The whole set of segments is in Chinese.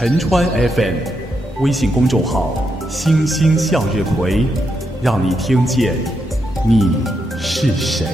陈川 FM 微信公众号“星星向日葵”，让你听见你是谁。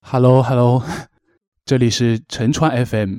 Hello，Hello，这里是陈川 FM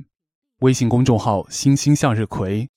微信公众号“星星向日葵”，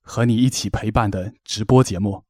和你一起陪伴的直播节目。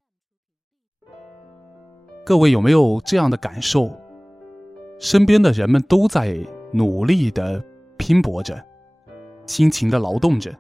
各位有没有这样的感受？身边的人们都在努力的拼搏着，辛勤的劳动着，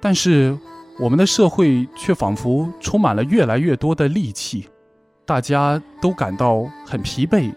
但是我们的社会却仿佛充满了越来越多的戾气，大家都感到很疲惫，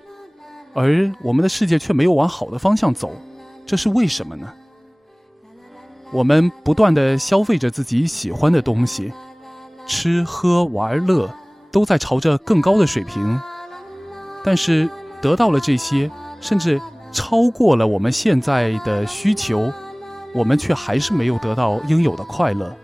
而我们的世界却没有往好的方向走，这是为什么呢？我们不断的消费着自己喜欢的东西，吃喝玩乐。都在朝着更高的水平，但是得到了这些，甚至超过了我们现在的需求，我们却还是没有得到应有的快乐，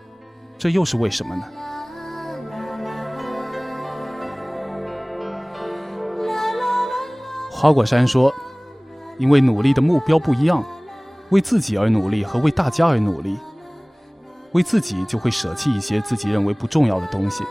这又是为什么呢？花果山说：“因为努力的目标不一样，为自己而努力和为大家而努力，为自己就会舍弃一些自己认为不重要的东西。”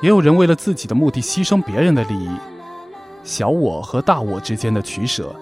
也有人为了自己的目的牺牲别人的利益，小我和大我之间的取舍，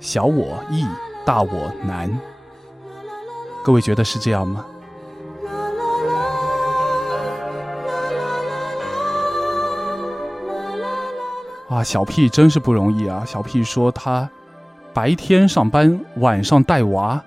小我易，大我难。各位觉得是这样吗？啊，小屁真是不容易啊！小屁说他白天上班，晚上带娃，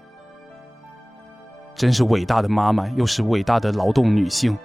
真是伟大的妈妈，又是伟大的劳动女性。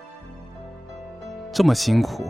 这么辛苦，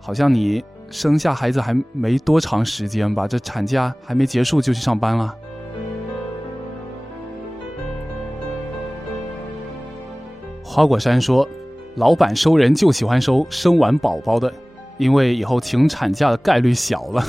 好像你生下孩子还没多长时间吧？这产假还没结束就去上班了。花果山说：“老板收人就喜欢收生完宝宝的，因为以后请产假的概率小了，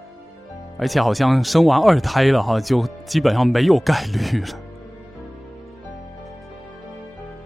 而且好像生完二胎了哈，就基本上没有概率了。”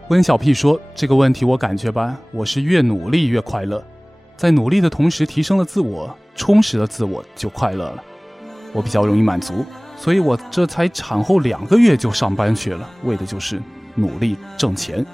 温小屁说：“这个问题我感觉吧，我是越努力越快乐，在努力的同时提升了自我，充实了自我就快乐了。我比较容易满足，所以我这才产后两个月就上班去了，为的就是努力挣钱。”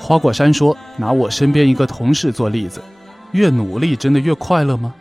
花果山说：“拿我身边一个同事做例子，越努力真的越快乐吗？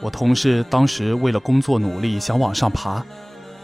我同事当时为了工作努力，想往上爬。”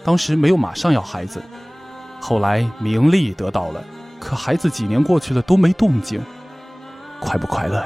当时没有马上要孩子，后来名利得到了，可孩子几年过去了都没动静，快不快乐？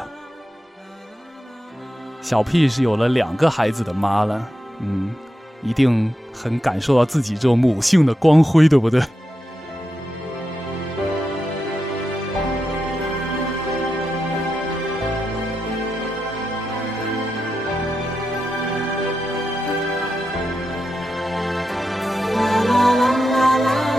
小屁是有了两个孩子的妈了，嗯，一定很感受到自己这种母性的光辉，对不对？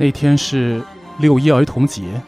那天是六一儿童节，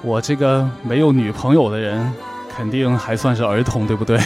我这个没有女朋友的人，肯定还算是儿童，对不对？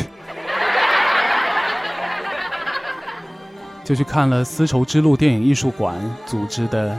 就去看了丝绸之路电影艺术馆组织的《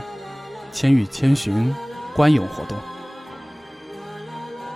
千与千寻》观影活动。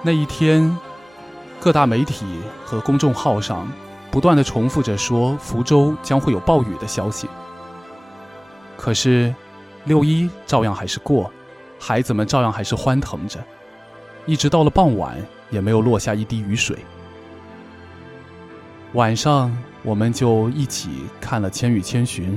那一天，各大媒体和公众号上不断的重复着说福州将会有暴雨的消息，可是。六一照样还是过，孩子们照样还是欢腾着，一直到了傍晚也没有落下一滴雨水。晚上我们就一起看了《千与千寻》，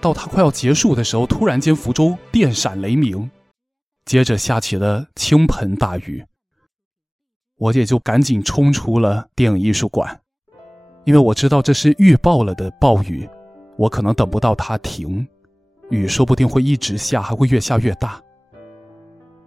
到它快要结束的时候，突然间福州电闪雷鸣，接着下起了倾盆大雨。我也就赶紧冲出了电影艺术馆，因为我知道这是预报了的暴雨，我可能等不到它停。雨说不定会一直下，还会越下越大。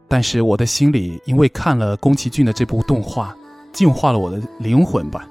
但是我的心里，因为看了宫崎骏的这部动画，净化了我的灵魂吧，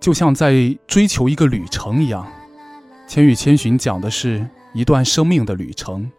就像在追求一个旅程一样。《千与千寻》讲的是一段生命的旅程。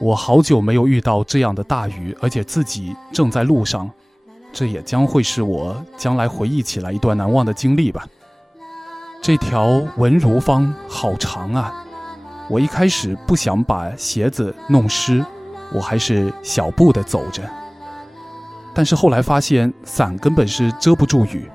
我好久没有遇到这样的大雨，而且自己正在路上，这也将会是我将来回忆起来一段难忘的经历吧。这条文如坊好长啊。我一开始不想把鞋子弄湿，我还是小步的走着。但是后来发现伞根本是遮不住雨，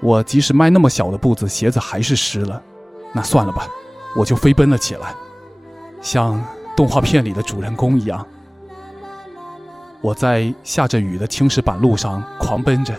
我即使迈那么小的步子，鞋子还是湿了。那算了吧，我就飞奔了起来，像动画片里的主人公一样。我在下着雨的青石板路上狂奔着，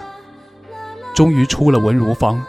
终于出了文如坊。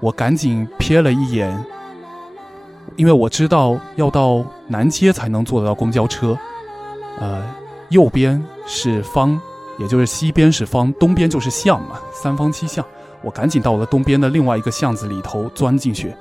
我赶紧瞥了一眼，因为我知道要到南街才能坐得到公交车。呃，右边是方，也就是西边是方，东边就是巷嘛，三方七巷。我赶紧到了东边的另外一个巷子里头钻进去。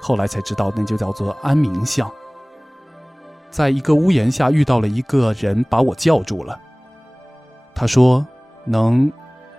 后来才知道，那就叫做安民巷。在一个屋檐下遇到了一个人，把我叫住了。他说：“能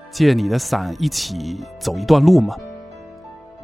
借你的伞一起走一段路吗？”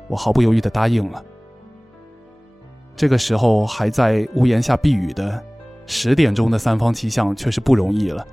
我毫不犹豫的答应了。这个时候还在屋檐下避雨的十点钟的三方七巷却是不容易了，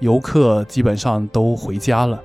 游客基本上都回家了。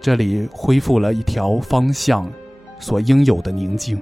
这里恢复了一条方向所应有的宁静，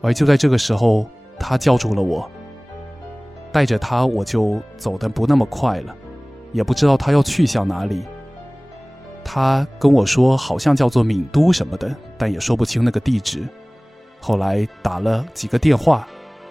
而就在这个时候，他叫住了我。带着他，我就走得不那么快了，也不知道他要去向哪里。他跟我说，好像叫做闽都什么的，但也说不清那个地址。后来打了几个电话，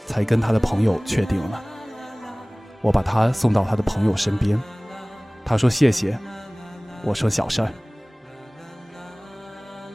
才跟他的朋友确定了。我把他送到他的朋友身边，他说谢谢，我说小事儿。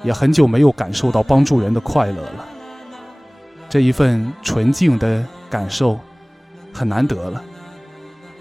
也很久没有感受到帮助人的快乐了，这一份纯净的感受很难得了。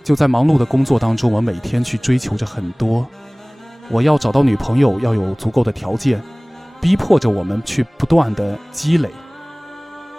就在忙碌的工作当中，我每天去追求着很多。我要找到女朋友，要有足够的条件，逼迫着我们去不断的积累。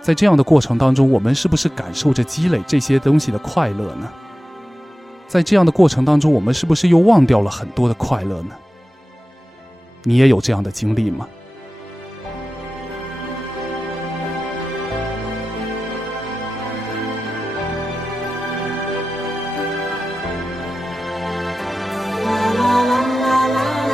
在这样的过程当中，我们是不是感受着积累这些东西的快乐呢？在这样的过程当中，我们是不是又忘掉了很多的快乐呢？你也有这样的经历吗？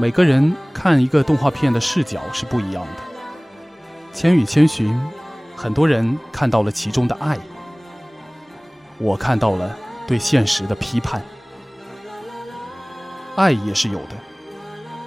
每个人看一个动画片的视角是不一样的。《千与千寻》，很多人看到了其中的爱，我看到了对现实的批判。爱也是有的，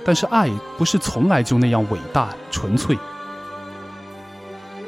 但是爱不是从来就那样伟大纯粹。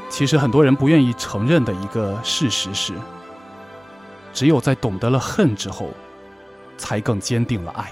其实很多人不愿意承认的一个事实是，只有在懂得了恨之后，才更坚定了爱。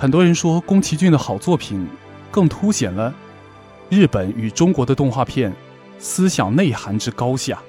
很多人说，宫崎骏的好作品更凸显了日本与中国的动画片思想内涵之高下。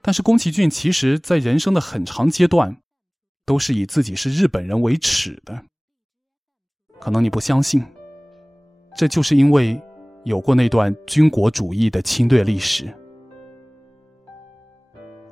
但是，宫崎骏其实在人生的很长阶段，都是以自己是日本人为耻的。可能你不相信，这就是因为有过那段军国主义的侵略历史。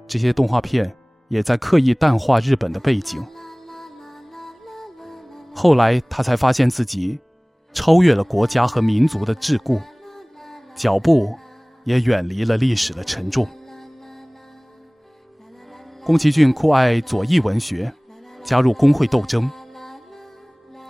这些动画片也在刻意淡化日本的背景。后来他才发现自己超越了国家和民族的桎梏，脚步也远离了历史的沉重。宫崎骏酷爱左翼文学，加入工会斗争。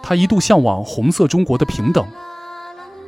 他一度向往红色中国的平等，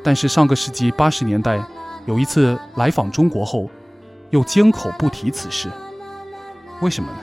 但是上个世纪八十年代有一次来访中国后，又缄口不提此事。为什么呢？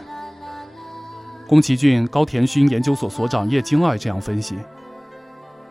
宫崎骏高田勋研究所所长叶京二这样分析：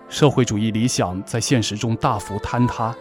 社会主义理想在现实中大幅坍塌，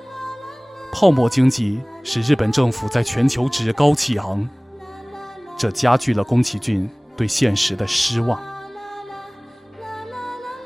泡沫经济使日本政府在全球趾高气昂，这加剧了宫崎骏对现实的失望，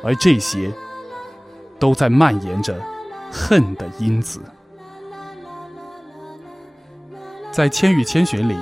而这些都在蔓延着恨的因子。在《千与千寻》里，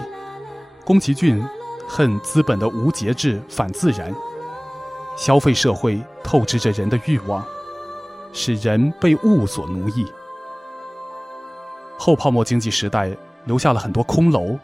宫崎骏。恨资本的无节制、反自然，消费社会透支着人的欲望，使人被物所奴役。后泡沫经济时代留下了很多空楼，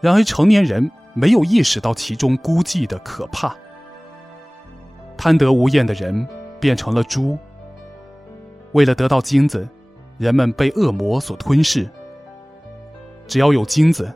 然而成年人没有意识到其中孤寂的可怕。贪得无厌的人变成了猪，为了得到金子，人们被恶魔所吞噬。只要有金子。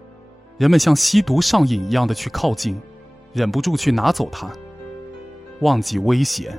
人们像吸毒上瘾一样的去靠近，忍不住去拿走它，忘记危险，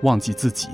忘记自己。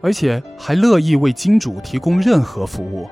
而且还乐意为金主提供任何服务，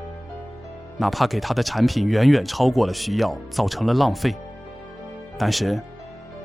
哪怕给他的产品远远超过了需要，造成了浪费。但是，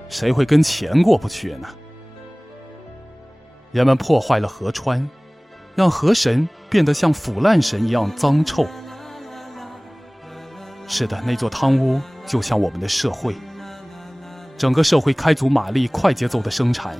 谁会跟钱过不去呢？人们破坏了河川，让河神变得像腐烂神一样脏臭。是的，那座汤屋就像我们的社会，整个社会开足马力、快节奏的生产，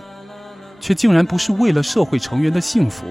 却竟然不是为了社会成员的幸福，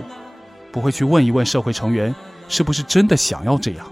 不会去问一问社会成员是不是真的想要这样。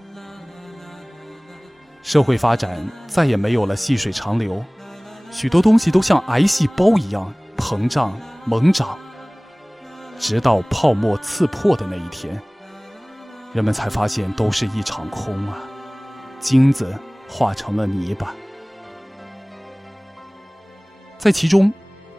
社会发展再也没有了细水长流，许多东西都像癌细胞一样膨胀猛长。直到泡沫刺破的那一天，人们才发现都是一场空啊！金子化成了泥巴，在其中，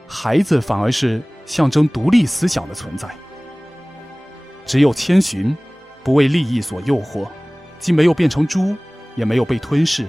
孩子反而是象征独立思想的存在。只有千寻，不为利益所诱惑，既没有变成猪，也没有被吞噬。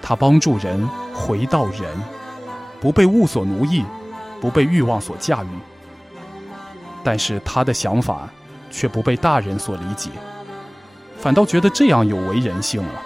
他帮助人回到人，不被物所奴役，不被欲望所驾驭。但是他的想法却不被大人所理解，反倒觉得这样有违人性了。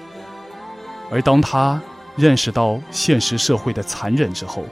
而当他认识到现实社会的残忍之后，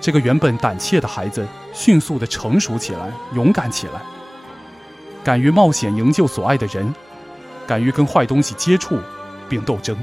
这个原本胆怯的孩子迅速的成熟起来，勇敢起来，敢于冒险营救所爱的人，敢于跟坏东西接触并斗争。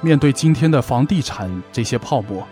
面对今天的房地产这些泡沫。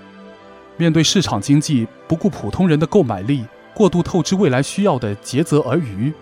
面对市场经济不顾普通人的购买力、过度透支未来需要的竭泽而渔，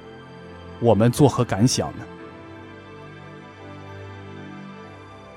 我们作何感想呢？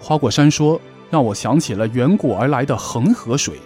花果山说：“让我想起了远古而来的恒河水。”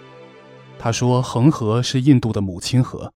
他说：“恒河是印度的母亲河，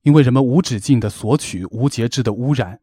因为人们无止境的索取、无节制的污染，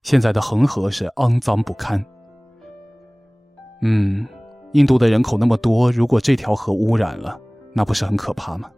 现在的恒河是肮脏不堪。”嗯，印度的人口那么多，如果这条河污染了，那不是很可怕吗？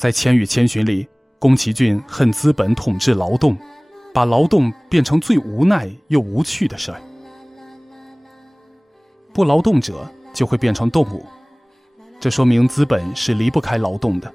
在《千与千寻》里，宫崎骏恨资本统治劳动，把劳动变成最无奈又无趣的事儿。不劳动者就会变成动物，这说明资本是离不开劳动的。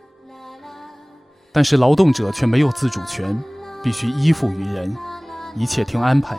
但是劳动者却没有自主权，必须依附于人，一切听安排。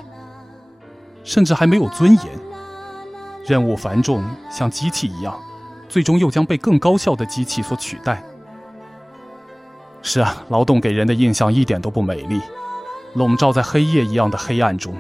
甚至还没有尊严，任务繁重，像机器一样，最终又将被更高效的机器所取代。是啊，劳动给人的印象一点都不美丽，笼罩在黑夜一样的黑暗中。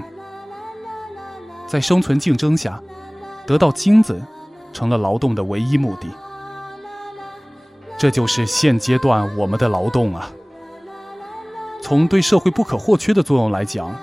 在生存竞争下，得到金子成了劳动的唯一目的。这就是现阶段我们的劳动啊。从对社会不可或缺的作用来讲，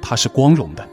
它是光荣的。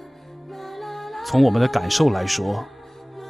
从我们的感受来说，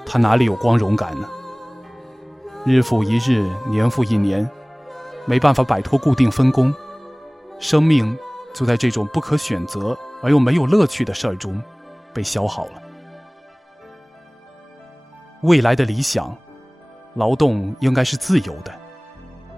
它哪里有光荣感呢？日复一日，年复一年，没办法摆脱固定分工，生命就在这种不可选择而又没有乐趣的事儿中被消耗了。未来的理想，劳动应该是自由的，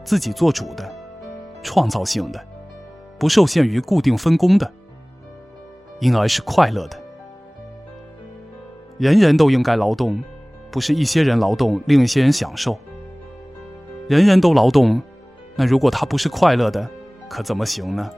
自己做主的，创造性的，不受限于固定分工的，因而是快乐的。人人都应该劳动，不是一些人劳动，另一些人享受。人人都劳动，那如果他不是快乐的，可怎么行呢？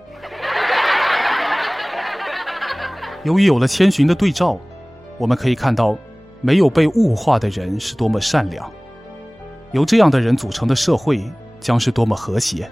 由于有了千寻的对照，我们可以看到，没有被物化的人是多么善良，由这样的人组成的社会将是多么和谐。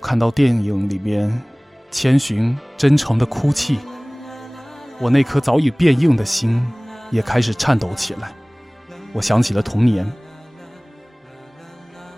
看到电影里面，千寻真诚的哭泣。我那颗早已变硬的心也开始颤抖起来。我想起了童年。《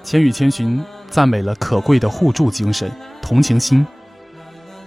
千与千寻》赞美了可贵的互助精神、同情心，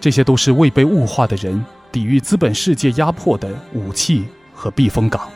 这些都是未被物化的人抵御资本世界压迫的武器和避风港。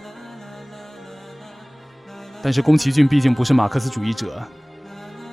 但是宫崎骏毕竟不是马克思主义者，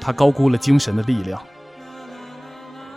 他高估了精神的力量。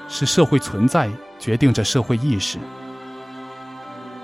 是社会存在决定着社会意识。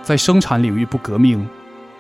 在生产领域不革命，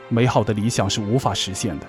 美好的理想是无法实现的。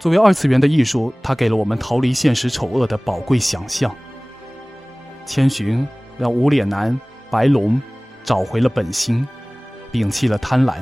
作为二次元的艺术，它给了我们逃离现实丑恶的宝贵想象。千寻让无脸男白龙找回了本心，摒弃了贪婪。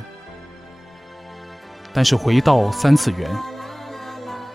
但是回到三次元，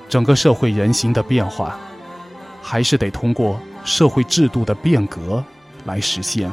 整个社会人心的变化，还是得通过社会制度的变革来实现。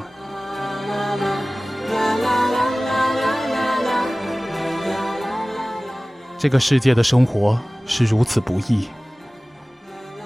这个世界的生活是如此不易，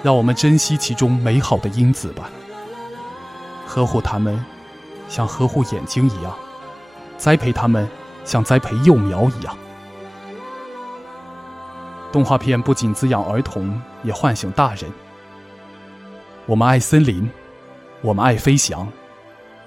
让我们珍惜其中美好的因子吧，呵护它们，像呵护眼睛一样；栽培它们，像栽培幼苗一样。动画片不仅滋养儿童，也唤醒大人。我们爱森林，我们爱飞翔，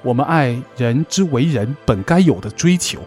我们爱人之为人本该有的追求。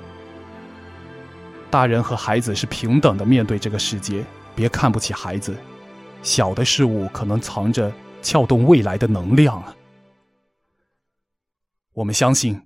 大人和孩子是平等的面对这个世界，别看不起孩子。小的事物可能藏着撬动未来的能量啊！我们相信，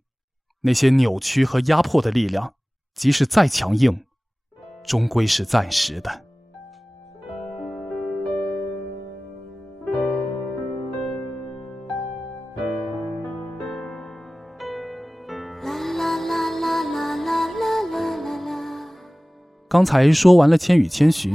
那些扭曲和压迫的力量，即使再强硬，终归是暂时的。刚才说完了《千与千寻》，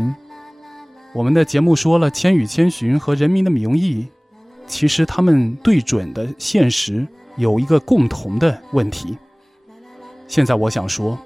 我们的节目说了《千与千寻》和《人民的名义》，其实他们对准的现实有一个共同的问题。现在我想说，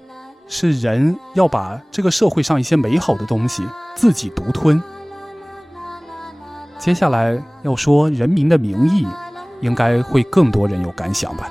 是人要把这个社会上一些美好的东西自己独吞。接下来要说《人民的名义》，应该会更多人有感想吧。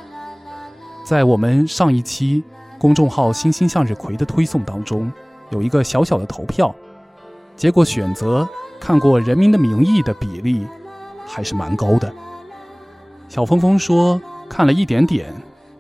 在我们上一期公众号“星星向日葵”的推送当中。有一个小小的投票，结果选择看过《人民的名义》的比例还是蛮高的。小峰峰说看了一点点，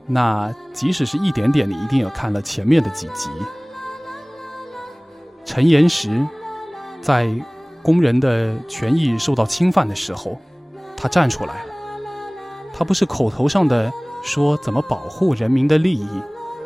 那即使是一点点，你一定也看了前面的几集。陈岩石在工人的权益受到侵犯的时候，他站出来了。他不是口头上的说怎么保护人民的利益，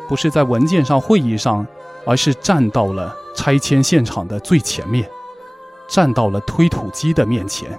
不是在文件上、会议上。而是站到了拆迁现场的最前面，站到了推土机的面前。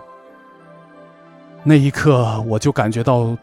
那一刻，我就感觉到，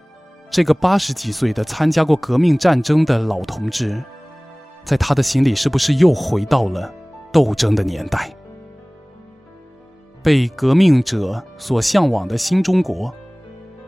这个八十几岁的参加过革命战争的老同志，在他的心里，是不是又回到了斗争的年代？被革命者所向往的新中国，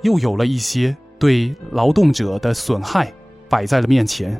又有了一些对劳动者的损害摆在了面前。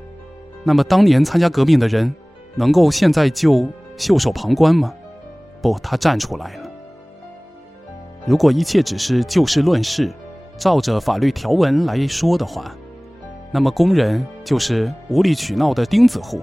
那么，当年参加革命的人。能够现在就袖手旁观吗？不，他站出来了。如果一切只是就事论事，照着法律条文来说的话，那么工人就是无理取闹的钉子户。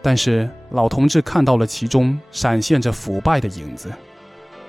但是老同志看到了其中闪现着腐败的影子，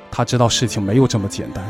他知道事情没有这么简单，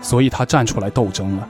所以他站出来斗争了。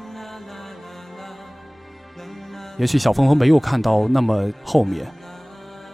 也许小峰峰没有看到那么后面。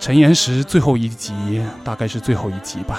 陈岩石最后一集大概是最后一集吧，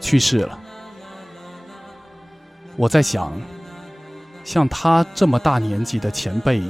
去世了。我在想，像他这么大年纪的前辈，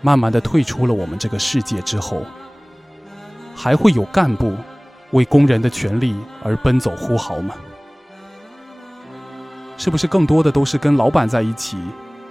慢慢的退出了我们这个世界之后，还会有干部为工人的权利而奔走呼号吗？是不是更多的都是跟老板在一起，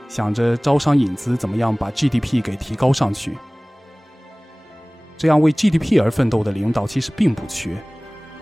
想着招商引资，怎么样把 GDP 给提高上去？这样为 GDP 而奋斗的领导其实并不缺，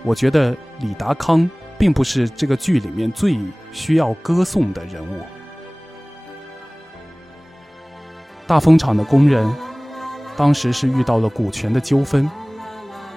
我觉得李达康并不是这个剧里面最需要歌颂的人物。大风厂的工人当时是遇到了股权的纠纷，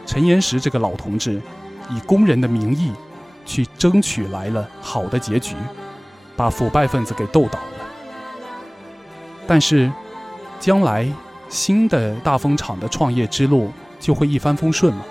陈岩石这个老同志以工人的名义去争取来了好的结局，把腐败分子给斗倒了。但是将来。新的大风厂的创业之路就会一帆风顺吗？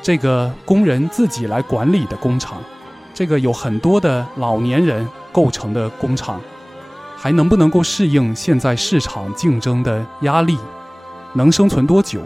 这个工人自己来管理的工厂，这个有很多的老年人构成的工厂，还能不能够适应现在市场竞争的压力？能生存多久？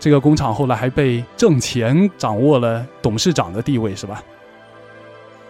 这个工厂后来还被挣钱掌握了董事长的地位，是吧？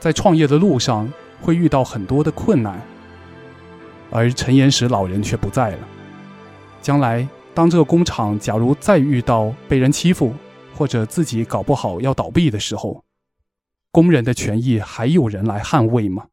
在创业的路上会遇到很多的困难，而陈岩石老人却不在了。将来当这个工厂假如再遇到被人欺负或者自己搞不好要倒闭的时候工人的权益还有人来捍卫吗？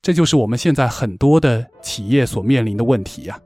这就是我们现在很多的企业所面临的问题呀。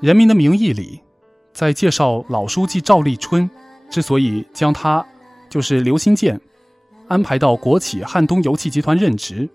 人民的名义里在介绍老书记赵立春之所以将他，就是刘新建，安排到国企汉东油气集团任职，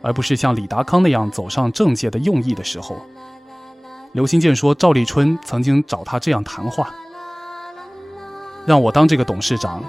而不是像李达康那样走上政界的用意的时候，刘新建说赵立春曾经找他这样谈话：“让我当这个董事长，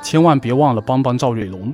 千万别忘了帮帮赵瑞龙。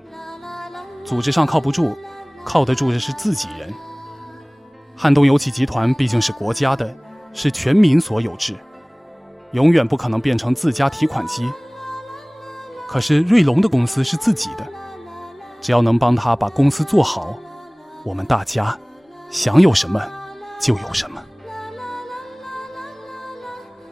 组织上靠不住，靠得住的是自己人。汉东油气集团毕竟是国家的。”是全民所有制，永远不可能变成自家提款机。可是瑞龙的公司是自己的，只要能帮他把公司做好，我们大家想有什么就有什么。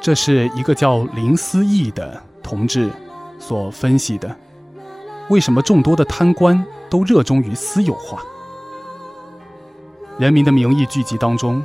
这是一个叫林思义的同志所分析的：为什么众多的贪官都热衷于私有化？《人民的名义》剧集当中。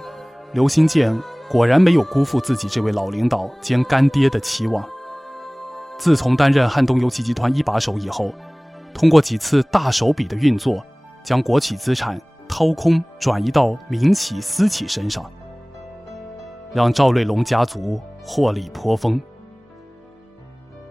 刘新建果然没有辜负自己这位老领导兼干爹的期望。自从担任汉东油气集团一把手以后，通过几次大手笔的运作，将国企资产掏空转移到民企、私企身上，让赵瑞龙家族获利颇丰。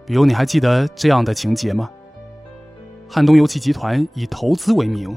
比如，你还记得这样的情节吗？汉东油气集团以投资为名，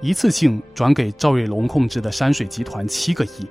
一次性转给赵瑞龙控制的山水集团七个亿。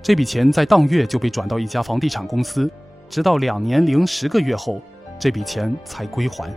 这笔钱在当月就被转到一家房地产公司，直到两年零十个月后，这笔钱才归还。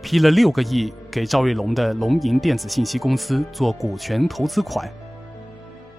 批了六个亿给赵瑞龙的龙银电子信息公司做股权投资款，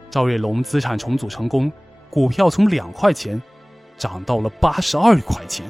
赵瑞龙资产重组成功，股票从两块钱涨到了八十二块钱，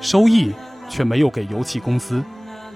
收益却没有给油气公司，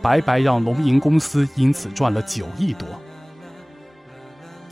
白白让龙银公司因此赚了九亿多。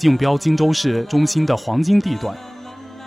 竞标荆州市中心的黄金地段，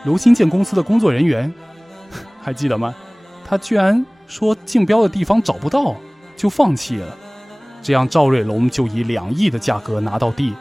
刘新建公司的工作人员 还记得吗？他居然说竞标的地方找不到，就放弃了。这样赵瑞龙就以两亿的价格拿到地，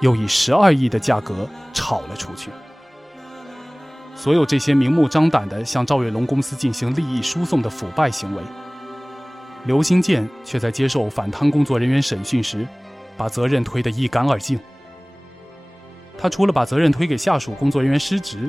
又以十二亿的价格炒了出去。所有这些明目张胆的向赵瑞龙公司进行利益输送的腐败行为，刘新建却在接受反贪工作人员审讯时，把责任推得一干二净。他除了把责任推给下属工作人员失职，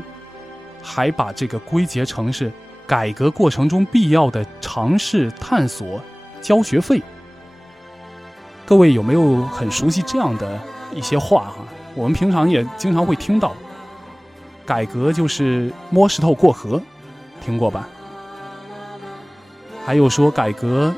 还把这个归结成是改革过程中必要的尝试探索、交学费。各位有没有很熟悉这样的一些话哈？我们平常也经常会听到，改革就是摸石头过河，听过吧？还有说改革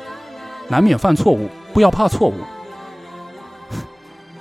难免犯错误，不要怕错误。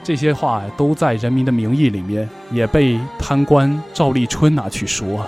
这些话都在《人民的名义》里面也被贪官赵立春拿去说，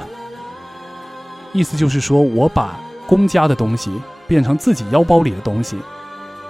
意思就是说我把公家的东西变成自己腰包里的东西，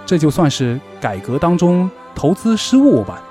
这就算是改革当中投资失误吧。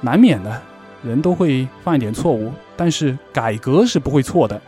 难免的，人都会犯一点错误，但是改革是不会错的，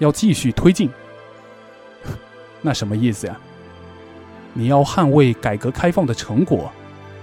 要继续推进。那什么意思呀？你要捍卫改革开放的成果。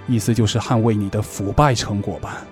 意思就是捍卫你的腐败成果吧。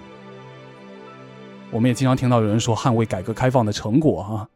我们也经常听到有人说捍卫改革开放的成果啊。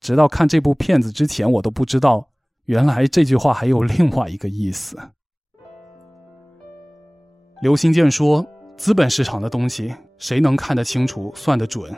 直到看这部片子之前，我都不知道原来这句话还有另外一个意思。刘新建说：“资本市场的东西，谁能看得清楚、算得准？”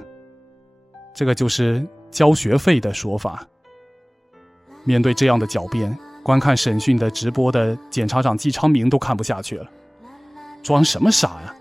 这个就是交学费的说法。面对这样的狡辩，观看审讯的直播的检察长季昌明都看不下去了。装什么傻呀？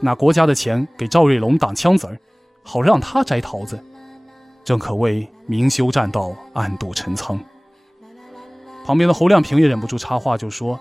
拿国家的钱给赵瑞龙挡枪子儿，好让他摘桃子，正可谓明修栈道，暗度陈仓。旁边的侯亮平也忍不住插话，就说：“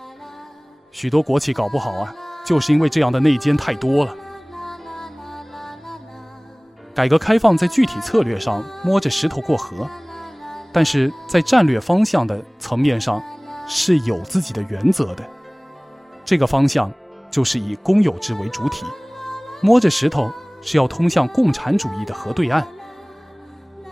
许多国企搞不好啊，就是因为这样的内奸太多了。改革开放在具体策略上摸着石头过河，但是在战略方向的层面上是有自己的原则的。这个方向。”就是以公有制为主体，摸着石头是要通向共产主义的河对岸。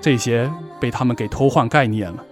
这些被他们给偷换概念了。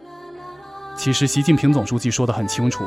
其实习近平总书记说得很清楚：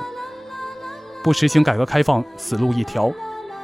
不实行改革开放，死路一条；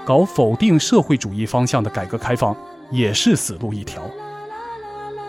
搞否定社会主义方向的改革开放，也是死路一条。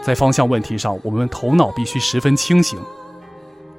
在方向问题上，我们头脑必须十分清醒。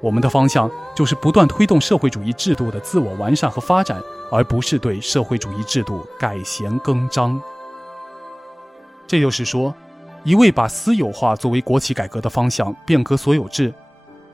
我们的方向就是不断推动社会主义制度的自我完善和发展。而不是对社会主义制度改弦更张。这就是说，一味把私有化作为国企改革的方向，变革所有制，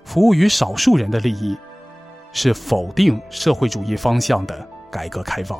服务于少数人的利益，是否定社会主义方向的改革开放。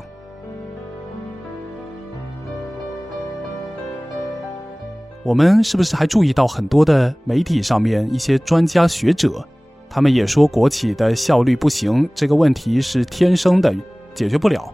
我们是不是还注意到很多的媒体上面一些专家学者，他们也说国企的效率不行，这个问题是天生的，解决不了，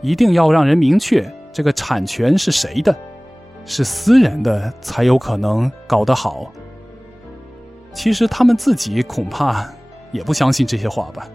一定要让人明确这个产权是谁的，是私人的才有可能搞得好。其实他们自己恐怕也不相信这些话吧。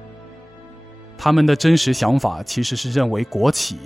他们的真实想法其实是认为国企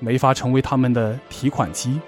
没法成为他们的提款机。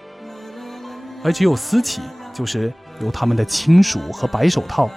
而只有私企，就是由他们的亲属和白手套，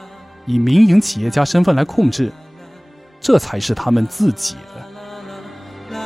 以民营企业家身份来控制，这才是他们自己的。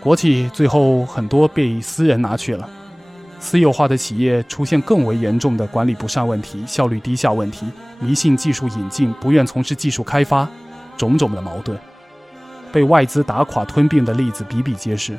国企最后很多被私人拿去了，私有化的企业出现更为严重的管理不善问题、效率低下问题、迷信技术引进、不愿从事技术开发，种种的矛盾，被外资打垮吞并的例子比比皆是。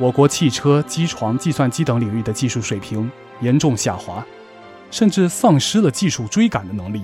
我国汽车、机床、计算机等领域的技术水平严重下滑，甚至丧失了技术追赶的能力。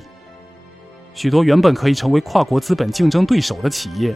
许多原本可以成为跨国资本竞争对手的企业，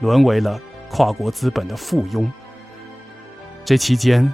沦为了跨国资本的附庸。这期间，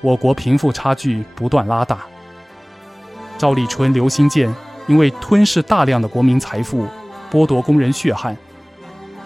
我国贫富差距不断拉大。赵立春、刘新建因为吞噬大量的国民财富，剥夺工人血汗，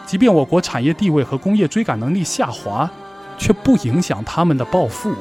即便我国产业地位和工业追赶能力下滑。却不影响他们的暴富。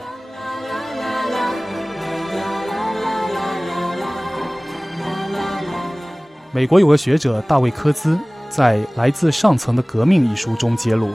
美国有个学者大卫科兹在《来自上层的革命》一书中揭露，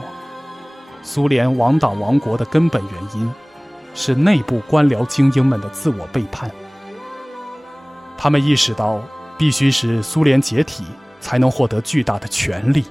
苏联亡党亡国的根本原因是内部官僚精英们的自我背叛。他们意识到，必须使苏联解体，才能获得巨大的权力。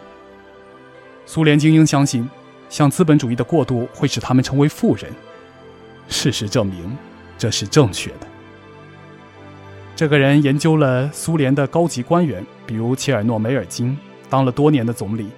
苏联精英相信。向资本主义的过渡会使他们成为富人。事实证明，这是正确的。这个人研究了苏联的高级官员，比如切尔诺梅尔金，当了多年的总理。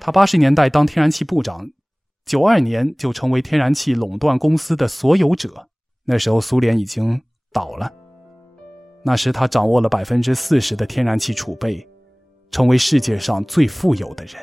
他八十年代当天然气部长，九二年就成为天然气垄断公司的所有者。那时候苏联已经倒了。那时他掌握了百分之四十的天然气储备，成为世界上最富有的人。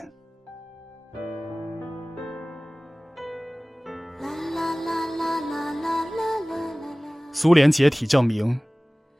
苏联解体证明，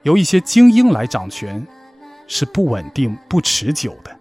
由一些精英来掌权是不稳定、不持久的。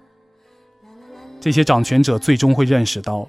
这些掌权者最终会认识到，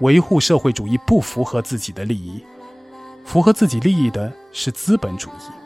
维护社会主义不符合自己的利益，符合自己利益的是资本主义。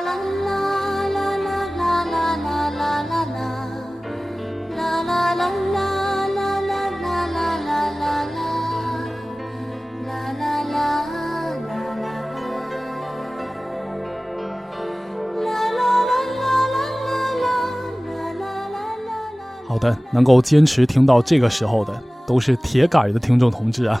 的，能够坚持听到这个时候的，都是铁杆的听众同志啊。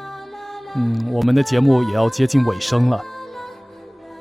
嗯，我们的节目也要接近尾声了，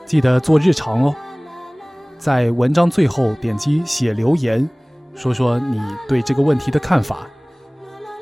记得做日常哦。在文章最后点击写留言，说说你对这个问题的看法，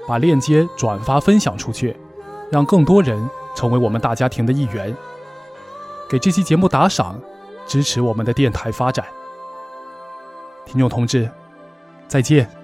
把链接转发分享出去，让更多人成为我们大家庭的一员。给这期节目打赏，支持我们的电台发展。听众同志。再见。